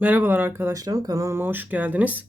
Merhabalar arkadaşlarım kanalıma hoş geldiniz.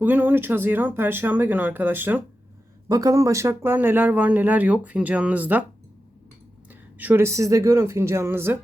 Bugün 13 Haziran Perşembe günü arkadaşlarım. Bakalım Başaklar neler var neler yok fincanınızda. Şöyle siz de görün fincanınızı.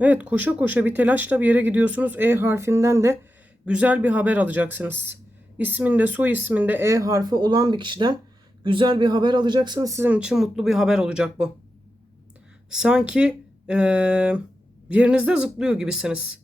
Evet koşa koşa bir telaşla bir yere gidiyorsunuz. E harfinden de güzel bir haber alacaksınız. İsminde soy isminde E harfi olan bir kişiden güzel bir haber alacaksınız. Sizin için mutlu bir haber olacak bu. Sanki eee yerinizde zıplıyor gibisiniz.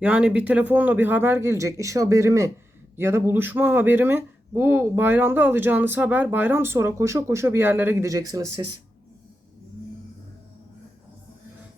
Yani bir telefonla bir haber gelecek, iş haberi mi ya da buluşma haberi mi? Bu bayramda alacağınız haber bayram sonra koşa koşa bir yerlere gideceksiniz siz.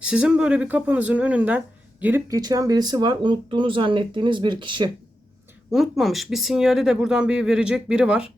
Sizin böyle bir kapınızın önünden gelip geçen birisi var. Unuttuğunu zannettiğiniz bir kişi. Unutmamış. Bir sinyali de buradan bir verecek biri var.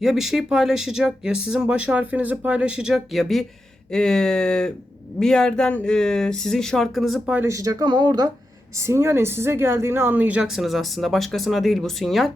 Ya bir şey paylaşacak ya sizin baş harfinizi paylaşacak ya bir eee, bir yerden eee, sizin şarkınızı paylaşacak ama orada sinyalin size geldiğini anlayacaksınız aslında. Başkasına değil bu sinyal.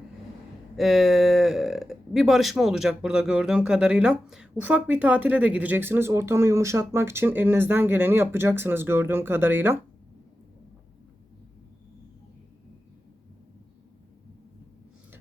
Ee, bir barışma olacak burada gördüğüm kadarıyla. Ufak bir tatile de gideceksiniz. Ortamı yumuşatmak için elinizden geleni yapacaksınız gördüğüm kadarıyla.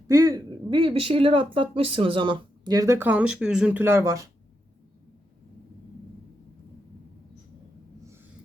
Bir, bir, bir şeyleri atlatmışsınız ama. Geride kalmış bir üzüntüler var.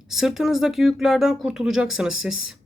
Sırtınızdaki yüklerden kurtulacaksınız siz.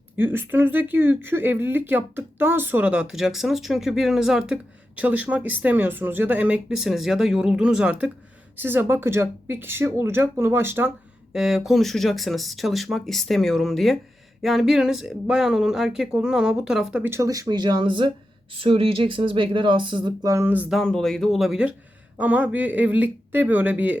Üstünüzdeki yükü evlilik yaptıktan sonra da atacaksınız. Çünkü biriniz artık çalışmak istemiyorsunuz ya da emeklisiniz ya da yoruldunuz artık. Size bakacak bir kişi olacak. Bunu baştan e, konuşacaksınız. Çalışmak istemiyorum diye. Yani biriniz bayan olun erkek olun ama bu tarafta bir çalışmayacağınızı söyleyeceksiniz. Belki de rahatsızlıklarınızdan dolayı da olabilir. Ama bir evlilikte böyle bir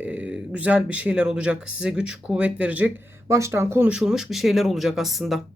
e, güzel bir şeyler olacak. Size güç kuvvet verecek. Baştan konuşulmuş bir şeyler olacak aslında.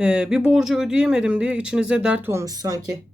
Ee, bir borcu ödeyemedim diye içinize dert olmuş sanki.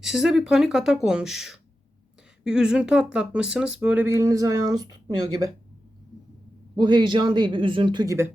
Size bir panik atak olmuş. Bir üzüntü atlatmışsınız. Böyle bir eliniz ayağınız tutmuyor gibi. Bu heyecan değil bir üzüntü gibi.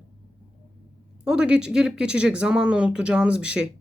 O da geç, gelip geçecek zamanla unutacağınız bir şey.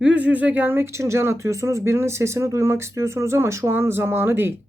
Yüz yüze gelmek için can atıyorsunuz. Birinin sesini duymak istiyorsunuz ama şu an zamanı değil.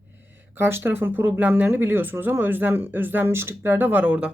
Karşı tarafın problemlerini biliyorsunuz ama özlem, özlenmişlikler de var orada.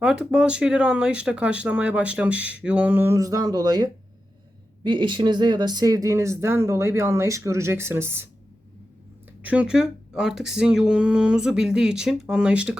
Artık bazı şeyleri anlayışla karşılamaya başlamış yoğunluğunuzdan dolayı bir eşinizde ya da sevdiğinizden dolayı bir anlayış göreceksiniz. Çünkü artık sizin yoğunluğunuzu bildiği için anlayışlı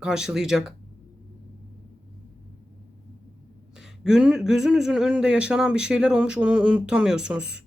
karşılayacak. Gözünüzün önünde yaşanan bir şeyler olmuş onu unutamıyorsunuz.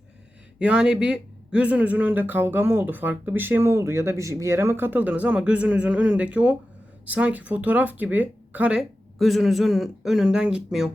Yani bir gözünüzün önünde kavga mı oldu, farklı bir şey mi oldu ya da bir, bir yere mi katıldınız ama gözünüzün önündeki o sanki fotoğraf gibi kare gözünüzün önünden gitmiyor.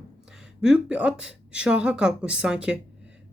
Büyük bir at şaha kalkmış sanki.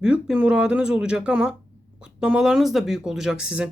Büyük bir muradınız olacak ama kutlamalarınız da büyük olacak sizin.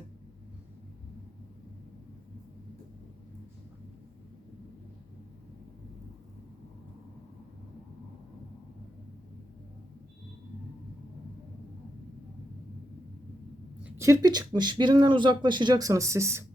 Kirpi çıkmış. Birinden uzaklaşacaksınız siz.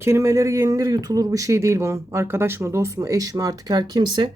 Kelimeleri yenilir yutulur bir şey değil bunun. Arkadaş mı, dost mu, eş mi artık her kimse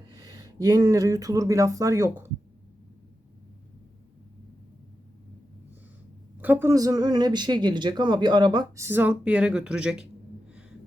yenilir yutulur bir laflar yok. Kapınızın önüne bir şey gelecek ama bir araba sizi alıp bir yere götürecek.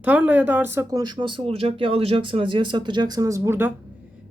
Tarla ya da arsa konuşması olacak ya alacaksınız ya satacaksınız burada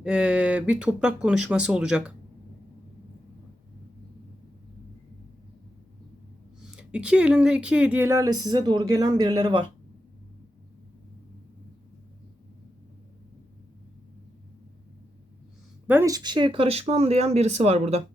ee, bir toprak konuşması olacak. İki elinde iki hediyelerle size doğru gelen birileri var. Ben hiçbir şeye karışmam diyen birisi var burada.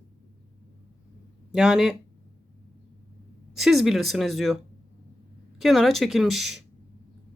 Yani siz bilirsiniz diyor. Kenara çekilmiş.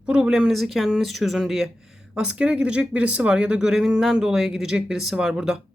Probleminizi kendiniz çözün diye. Askere gidecek birisi var ya da görevinden dolayı gidecek birisi var burada.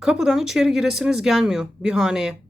Kapıdan içeri giresiniz gelmiyor bir haneye.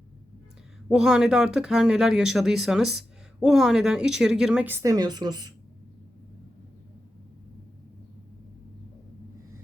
O hanede artık her neler yaşadıysanız o haneden içeri girmek istemiyorsunuz.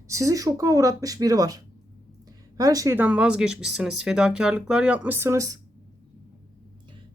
Sizi şoka uğratmış biri var. Her şeyden vazgeçmişsiniz. Fedakarlıklar yapmışsınız.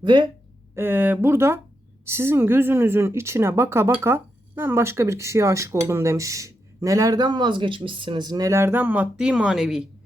Ve e, burada sizin gözünüzün içine baka baka ben başka bir kişiye aşık oldum demiş. Nelerden vazgeçmişsiniz? Nelerden maddi manevi?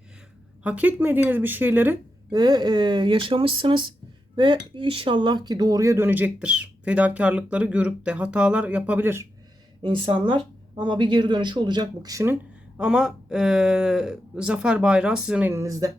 Hak etmediğiniz bir şeyleri ve e, yaşamışsınız ve inşallah ki doğruya dönecektir. Fedakarlıkları görüp de hatalar yapabilir insanlar ama bir geri dönüşü olacak bu kişinin. Ama e, zafer bayrağı sizin elinizde.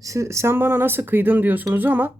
Siz, sen bana nasıl kıydın diyorsunuz ama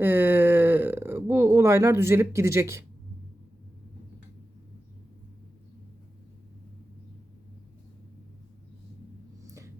e, bu olaylar düzelip gidecek.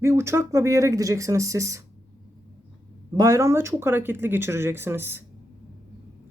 Bir uçakla bir yere gideceksiniz siz. Bayramda çok hareketli geçireceksiniz.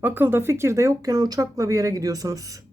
Akılda fikirde yokken uçakla bir yere gidiyorsunuz.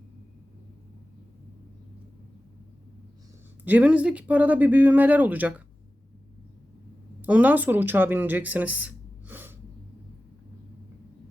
Cebinizdeki parada bir büyümeler olacak. Ondan sonra uçağa bineceksiniz.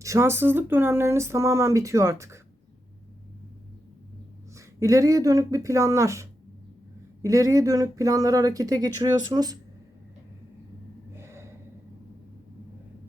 Şanssızlık dönemleriniz tamamen bitiyor artık. İleriye dönük bir planlar. İleriye dönük planları harekete geçiriyorsunuz.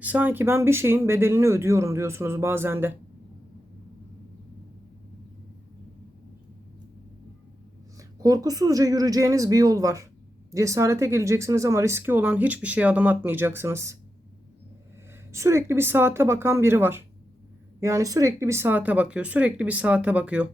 Sanki ben bir şeyin bedelini ödüyorum diyorsunuz bazen de. Korkusuzca yürüyeceğiniz bir yol var. Cesarete geleceksiniz ama riski olan hiçbir şeye adım atmayacaksınız. Sürekli bir saate bakan biri var. Yani sürekli bir saate bakıyor, sürekli bir saate bakıyor.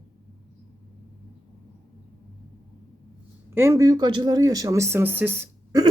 En büyük acıları yaşamışsınız siz.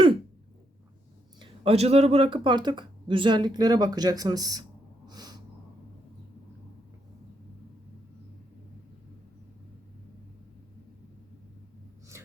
Acıları bırakıp artık güzelliklere bakacaksınız.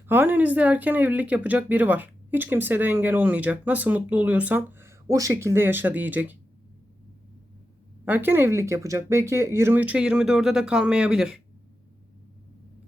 Hanenizde erken evlilik yapacak biri var. Hiç kimse de engel olmayacak. Nasıl mutlu oluyorsan o şekilde yaşa diyecek. Erken evlilik yapacak. Belki 23'e 24'e de kalmayabilir.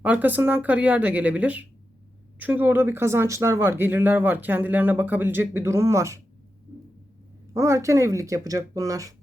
Arkasından kariyer de gelebilir. Çünkü orada bir kazançlar var, gelirler var, kendilerine bakabilecek bir durum var. Ama erken evlilik yapacak bunlar.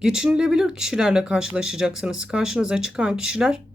Geçinilebilir kişilerle karşılaşacaksınız. Karşınıza çıkan kişiler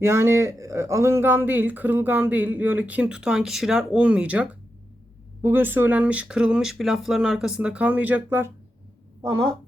yani e, alıngan değil, kırılgan değil, öyle kin tutan kişiler olmayacak. Bugün söylenmiş, kırılmış bir lafların arkasında kalmayacaklar. Ama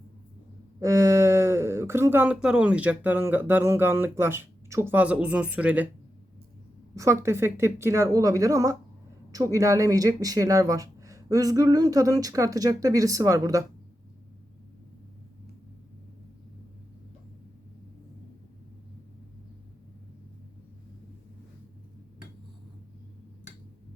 kırılganlıklar olmayacak, darılganlıklar. Çok fazla uzun süreli. Ufak tefek tepkiler olabilir ama çok ilerlemeyecek bir şeyler var. Özgürlüğün tadını çıkartacak da birisi var burada.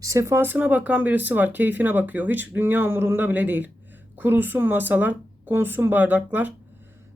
Sefasına bakan birisi var. Keyfine bakıyor. Hiç dünya umurunda bile değil. Kurulsun masalar, konsun bardaklar.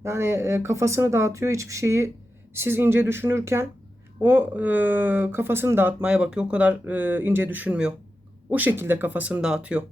Yani e, kafasını dağıtıyor. Hiçbir şeyi siz ince düşünürken o e, kafasını dağıtmaya bakıyor. O kadar e, ince düşünmüyor. O şekilde kafasını dağıtıyor.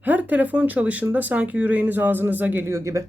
Her telefon çalışında sanki yüreğiniz ağzınıza geliyor gibi.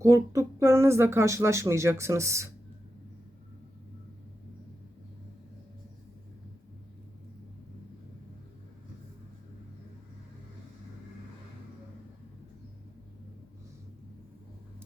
Korktuklarınızla karşılaşmayacaksınız.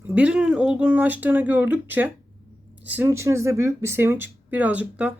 Birinin olgunlaştığını gördükçe sizin içinizde büyük bir sevinç birazcık da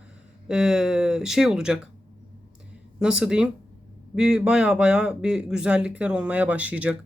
e, şey olacak. Nasıl diyeyim? Bir baya baya bir güzellikler olmaya başlayacak.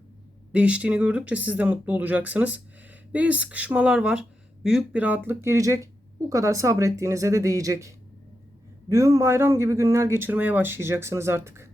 Değiştiğini gördükçe siz de mutlu olacaksınız. Bir sıkışmalar var. Büyük bir rahatlık gelecek. Bu kadar sabrettiğinize de değecek. Düğün bayram gibi günler geçirmeye başlayacaksınız artık.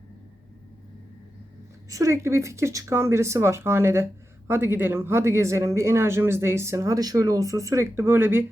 Sürekli bir fikir çıkan birisi var hanede. Hadi gidelim, hadi gezelim, bir enerjimiz değişsin, hadi şöyle olsun. Sürekli böyle bir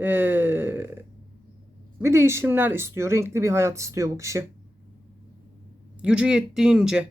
e, bir değişimler istiyor. Renkli bir hayat istiyor bu kişi. Gücü yettiğince.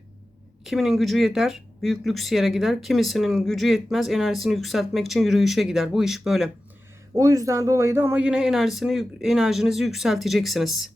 Kiminin gücü yeter, büyük lüks yere gider. Kimisinin gücü yetmez, enerjisini yükseltmek için yürüyüşe gider. Bu iş böyle. O yüzden dolayı da ama yine enerjisini enerjinizi yükselteceksiniz.